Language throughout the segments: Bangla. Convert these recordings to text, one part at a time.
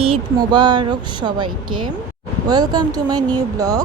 ঈদ মোবারক সবাইকে। Welcome to my new blog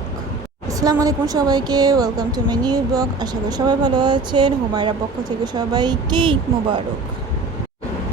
আসসালামু আলাইকুম সবাইকে। Welcome to my new blog আশা করি সবাই ভালো আছেন। হুমায়রা পক্ষ থেকে সবাইকে ঈদ মোবারক।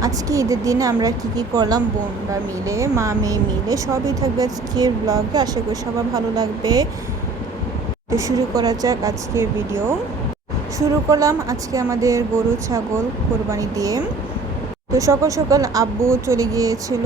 আজকে ঈদের দিনে আমরা কি কি করলাম? বোনরা মিলে, মা মেয়ে মিলে, সবই থাকবে আজকের ব্লগে আশা করি সবার ভালো লাগবে। তো শুরু করা যাক আজকের ভিডিও শুরু করলাম আজকে আমাদের গরু, ছাগল কোরবানি দিয়ে। তো সকাল সকাল আব্বু চলে গিয়েছিল।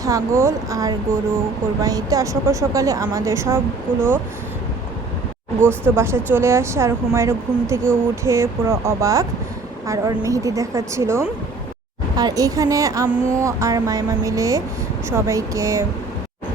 ছাগল আর গরু কোরবানিতে আর সকাল সকালে আমাদের সবগুলো গোস্ত বাসা চলে আসে আর হুমায়রা ঘুম থেকে উঠে পুরো অবাক আর ওর মেহেদি দেখাচ্ছিল। আর এখানে আম্মু আর মায়মা মিলে সবাইকে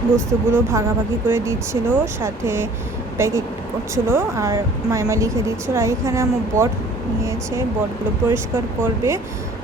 বস্তুগুলো ভাগাভাগি করে দিচ্ছিল, সাথে প্যাকেট করছিল আর মায়মা লিখে দিচ্ছিল, আর এখানে আম্মু বট নিয়েছে, বটগুলো পরিষ্কার করবে।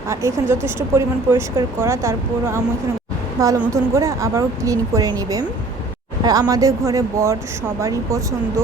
আর এখানে যথেষ্ট পরিমাণ পরিষ্কার করা তারপর আম্মু এখানে ভালো মতন করে আবারও ক্লিন করে নিবে। আর আমাদের ঘরে বট সবারই পছন্দ।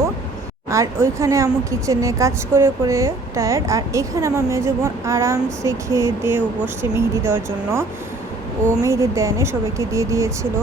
আর ওইখানে আম্মু কিচেনে কাজ করে করে টায়ার্ড আর এখানে আমার মেজো বোন আরামসে খেয়ে দিয়ে বসছে মেহেদি দেওয়ার জন্য। ও মেহেদি দেয়নি, সবাইকে দিয়ে দিয়েছিল।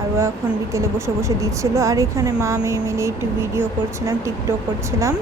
আর ও এখন বিকেলে বসে বসে দিচ্ছিল। আর এখানে মা মেয়ে মিলে একটু ভিডিও করছিলাম টিকটক করছিলাম।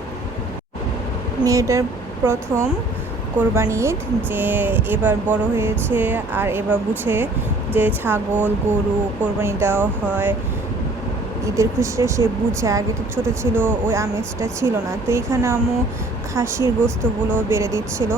মেয়েটার প্রথম কোরবানি ঈদ, যে এবার বড় হয়েছে আর এবার বুঝে যে ছাগল, গরু কোরবানি দেওয়া হয়। ঈদের খুশিটা সে বুঝে আগে তো ছোটো ছিল, ওই আমেজটা ছিল না। তো এখানে আমু খাসির গোস্তগুলো বেড়ে দিচ্ছিল।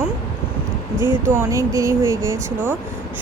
যেহেতু অনেক দেরি হয়ে গিয়েছিল,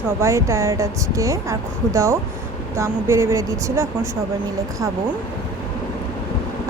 সবাই টায়ার্ড আজকে, আর ক্ষুদাও তো আমু বেড়ে বেড়ে দিচ্ছিল, এখন সবাই মিলে খাব।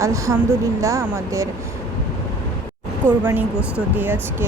আলহামদুলিল্লাহ আমাদের কোরবানি গোস্ত দিয়ে আজকে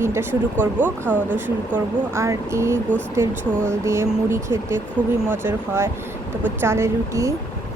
দিনটা শুরু করব খাওয়া দাওয়া শুরু করব। আর এই গোস্তের ঝোল দিয়ে মুড়ি খেতে খুবই মজার হয়। তারপর চালের রুটি,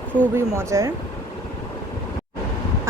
খুবই মজার।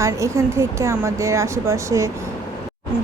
আর এখান থেকে আমাদের আশেপাশে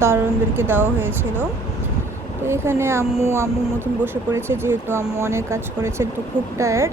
দারুণদেরকে দেওয়া হয়েছিল। তো এখানে আম্মু আম্মু মতন বসে পড়েছে, যেহেতু আম্মু অনেক কাজ করেছে, তো খুব টায়ার্ড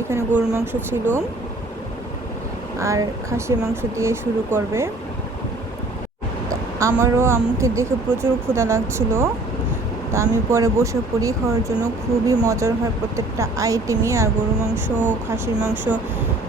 এখানে গরুর মাংস ছিল। আর খাসির মাংস দিয়ে শুরু করবে। আমারও আম্মুকে দেখে প্রচুর ক্ষুধা লাগছিল। তা আমি পরে বসে পড়ি, খাওয়ার জন্য খুবই মজার হয় প্রত্যেকটা আইটেমই আর গরু মাংস, খাসির মাংস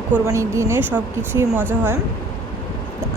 কোরবানির দিনে সব কিছুই মজা হয়।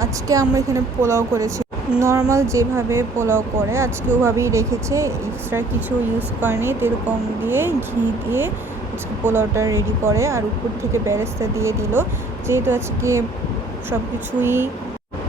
আজকে আমরা এখানে পোলাও করেছি। নর্মাল যেভাবে পোলাও করে, আজকে ওভাবেই রেখেছে। এক্সট্রা কিছু ইউজ করেনি, তেল কম দিয়ে, ঘি দিয়ে আজকে পোলাওটা রেডি করে, আর উপর থেকে ব্যারেস্তা দিয়ে দিল। যেহেতু আজকে সব কিছুই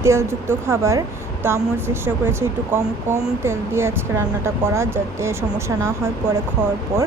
তেলযুক্ত খাবার তো চেষ্টা করেছি, একটু কম কম তেল দিয়ে আজকে রান্নাটা করা যাতে সমস্যা না হয় পরে খাওয়ার পর।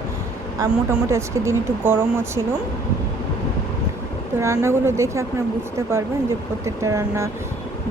আর মোটামুটি আজকে দিন একটু গরমও ছিল। তো রান্নাগুলো দেখে আপনারা বুঝতে পারবেন যে প্রত্যেকটা রান্না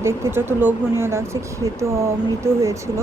দেখতে যত লোভনীয় লাগছে খেতে অমৃত হয়েছিল।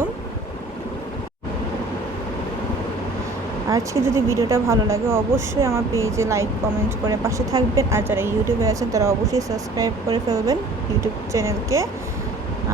আজকে যদি ভিডিওটা ভালো লাগে, অবশ্যই আমার পেজে লাইক, কমেন্ট করে পাশে থাকবেন। আর যারা ইউটিউবে আছেন, তারা অবশ্যই সাবস্ক্রাইব করে ফেলবেন ইউটিউব চ্যানেলকে।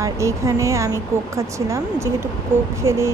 আর এইখানে আমি কোক খাচ্ছিলাম। যেহেতু কোক খেলে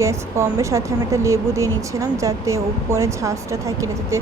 গ্যাস কমবে, সাথে আমি একটা লেবু দিয়ে নিচ্ছিলাম যাতে উপরে ঝাঁসটা থাকে না, যাতে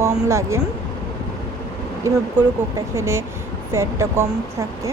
কম লাগে। এভাবে করে কোকটা খেলে ফ্যাটটা কম থাকে।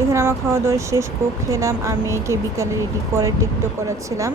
এখানে আমার খাওয়া দাওয়া শেষ, কোক খেলাম। আমি একে বিকালে রেডি করে টিকটক করাচ্ছিলাম।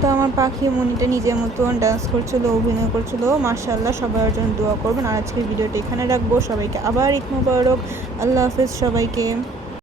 তো আমার পাখি মনিটা নিজের মতন ডান্স করছিল, অভিনয় করছিল। মার্শাল্লাহ সবার জন্য দোয়া করবেন। আর আজকের ভিডিওটা এখানে রাখব। সবাইকে আবার ইকমুবারক আল্লাহ হাফিজ সবাইকে।